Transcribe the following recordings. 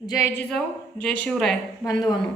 जय जिजाऊ जय शिवराय बांधवांनो.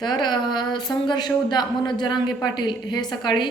तर संघर्ष उद्या मनोज जरांगे पाटील हे सकाळी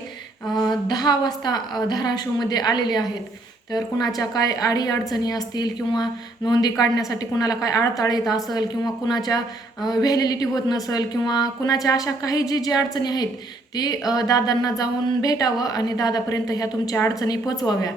दहा वाजता धाराशिवमध्ये आलेले आहेत. तर कुणाच्या काय आडी अडचणी असतील किंवा नोंदी काढण्यासाठी कुणाला काय अडताळ येत असेल किंवा कुणाच्या व्हॅलिडिटी होत नसेल किंवा कुणाच्या अशा काही जी जी अडचणी आहेत ती दादांना जाऊन भेटावं आणि दादापर्यंत ह्या तुमच्या अडचणी पोचवाव्या.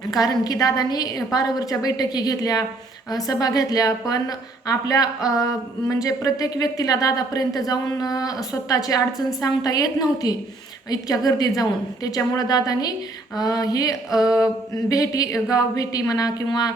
कारण की दादांनी पारावरच्या बैठकी घेतल्या सभा घेतल्या. पण आपल्या म्हणजे प्रत्येक व्यक्तीला दादापर्यंत जाऊन स्वतःची अडचण सांगता येत नव्हती इतक्या गर्दीत जाऊन. त्याच्यामुळं दादांनी ही भेटी गाव भेटी म्हणा किंवा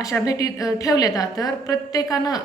अशा भेटी ठेवल्या तर प्रत्येकानं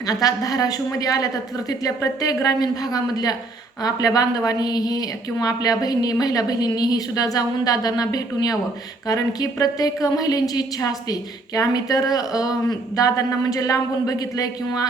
आता धाराशिवमध्ये आल्या तर तिथल्या प्रत्येक ग्रामीण भागामधल्या आपल्या बांधवांनीही किंवा आपल्या बहिणी महिला बहिणींनीही सुद्धा जाऊन दादांना भेटून यावं. कारण की प्रत्येक महिलेंची इच्छा असते की आम्ही तर दादांना म्हणजे लांबून बघितलंय किंवा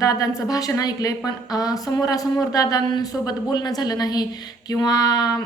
दादांचं भाषण ऐकलंय पण समोरासमोर दादांसोबत बोलणं झालं नाही किंवा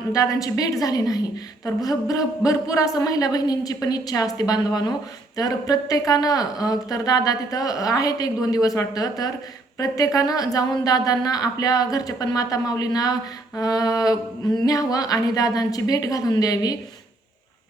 दादांची भेट झाली नाही तर भर भर भरपूर असं महिला बहिणींची पण इच्छा असते बांधवानो. तर प्रत्येकानं तर दादा तिथं आहेत एक दोन दिवस वाटतं तर प्रत्येकानं जाऊन दादांना आपल्या घरच्या पण माता माऊलींना न्यावं आणि दादांची भेट घालून द्यावी.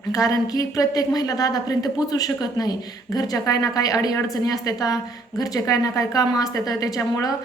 कारण की प्रत्येक महिला दादापर्यंत पोचू शकत नाही. घरच्या काय ना काय अडीअडचणी असतात घरचे काय ना काय कामं असतात त्याच्यामुळं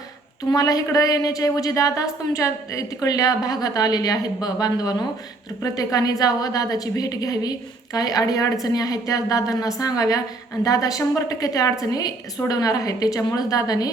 तुम्हाला इकडं येण्याच्या ऐवजी दादाच तुमच्या तिकडल्या भागात आलेले आहेत ब बांधवानो. तर प्रत्येकाने जावं दादाची भेट घ्यावी. काय अडी अडचणी आहेत त्या दादांना सांगाव्या. आणि दादा शंभर टक्के त्या अडचणी सोडवणार आहेत. त्याच्यामुळंच दादाने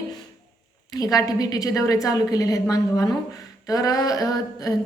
हे गाठी भेटीचे दौरे चालू केलेले आहेत बांधवानो. तर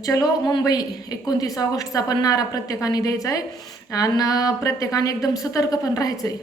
चलो मुंबई एकोणतीस ऑगस्टचा पण नारा प्रत्येकाने द्यायचा आहे. आणि प्रत्येकाने एकदम सतर्क पण राहायचं आहे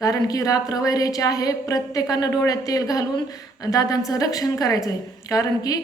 कारण की रात्र वैरेचे आहे प्रत्येकानं डोळ्यात तेल घालून दादांचं रक्षण करायचं आहे कारण की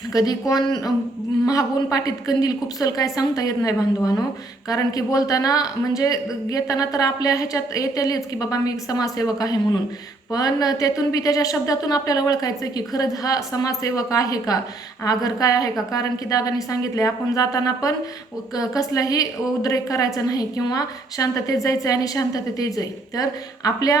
कधी कोण महागून मागून पाठीत कंदील कुपसल काय सांगता येत नाही बांधवानो. कारण की बोलताना म्हणजे येताना तर आपल्या ह्याच्यात येतेलीच की बाबा मी समाजसेवक आहे म्हणून. पण त्यातून बी त्याच्या शब्दातून आपल्याला ओळखायचं की खरंच हा समाजसेवक आहे का? आगर काय आहे का? कारण की दादांनी सांगितले आपण जाताना पण क- कसलाही उद्रेक करायचा नाही किंवा शांततेत जायचं आणि शांततेत जाईल तर आपल्या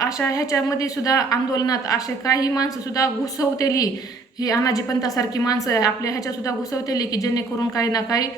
अशा ह्याच्यामध्ये सुद्धा आंदोलनात असे काही माणसं सुद्धा घुसवतेली. ही अनाजी पंतासारखी माणसं आपल्या ह्याच्यासुद्धा घुसवतेली की जेणेकरून काही ना काही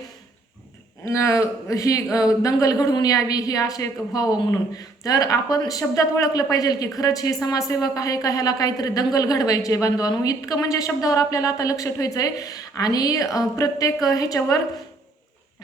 ही दंगल घडवून यावी ही असे व्हावं म्हणून. तर आपण शब्दात ओळखलं पाहिजे की खरंच हे समाजसेवक आहे का? ह्याला काहीतरी दंगल घडवायची बांधवांनो इतकं म्हणजे शब्दावर आपल्याला आता लक्ष ठेवायचं आहे आणि प्रत्येक ह्याच्यावर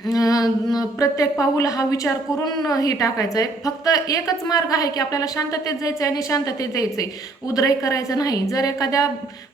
प्रत्येक पाऊल हा विचार करून हे टाकायचा आहे फक्त एकच मार्ग आहे की आपल्याला शांततेत जायचं आहे आणि शांततेत जायचं आहे उद्रेक करायचं नाही. जर एखाद्या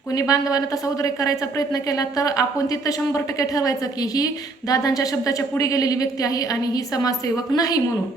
कोणी बांधवानं तसा उद्रेक करायचा प्रयत्न केला तर आपण तिथं शंभर टक्के ठरवायचं की ही दादांच्या शब्दाच्या पुढे गेलेली व्यक्ती आहे आणि ही समाजसेवक नाही म्हणून.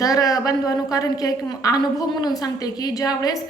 तर बंधवानु कारण की एक अनुभव म्हणून सांगते की ज्यावेळेस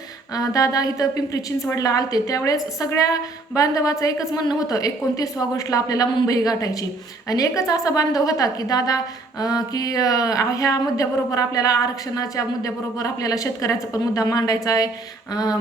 दादा इथं पिंपरी चिंचवडला आलते त्यावेळेस सगळ्या बांधवाचं एकच म्हणणं होतं एकोणतीस ऑगस्टला आपल्याला मुंबई गाठायची. आणि एकच असा बांधव होता की दादा की ह्या मुद्द्याबरोबर आपल्याला आरक्षणाच्या मुद्द्याबरोबर आपल्याला शेतकऱ्याचा पण मुद्दा मांडायचा आहे.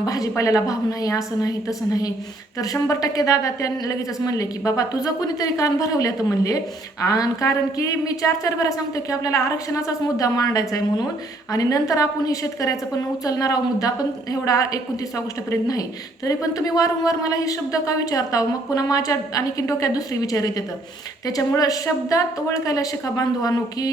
भाजीपाल्याला भाव नाही असं नाही तसं नाही. तर शंभर टक्के दादा त्यांनी लगेचच म्हणले की बाबा तुझं कोणीतरी कान भरवल्यात म्हणले. आणि कारण की मी चार चार वेळा सांगतो की आपल्याला आरक्षणाचाच मुद्दा मांडायचा आहे म्हणून. आणि नंतर आपण हे शेतकऱ्याचा पण उचलणारा मुद्दा पण एवढा एकोणतीस ऑगस्टपर्यंत नाही. तरी पण तुम्ही वारंवार मला हे शब्द का विचारता हो? मग पुन्हा माझ्या आणखीन डोक्यात दुसरी विचार येत येतं त्याच्यामुळं शब्दात ओळखायला शिका बांधवानो की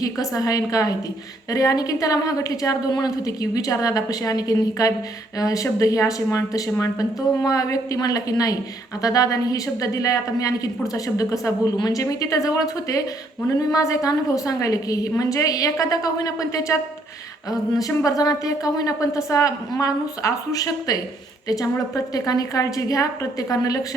ही कसं आहे आणि काय आहे ती. तरी आणखीन त्याला महागटली चार दोन म्हणत होते की विचार दादा कशी आणखीन ही काय शब्द हे असे मांड तसे मांड. पण तो व्यक्ती म्हणला की नाही आता दादाने हे शब्द दिलाय आता मी आणखीन पुढचा शब्द कसा बोलू? म्हणजे मी तिथं जवळच होते. म्हणून मी माझा एक अनुभव सांगायला की म्हणजे एखादा का होईना पण त्याच्यात शंभर जणात एका होईना पण तसा माणूस असू शकतंय. त्याच्यामुळं प्रत्येकाने काळजी घ्या प्रत्येकानं लक्ष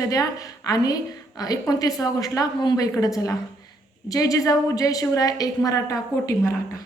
द्या आणि एकोणतीस ऑगस्टला मुंबईकडे चला. जय जिजाऊ जय शिवराय एक मराठा कोटी मराठा.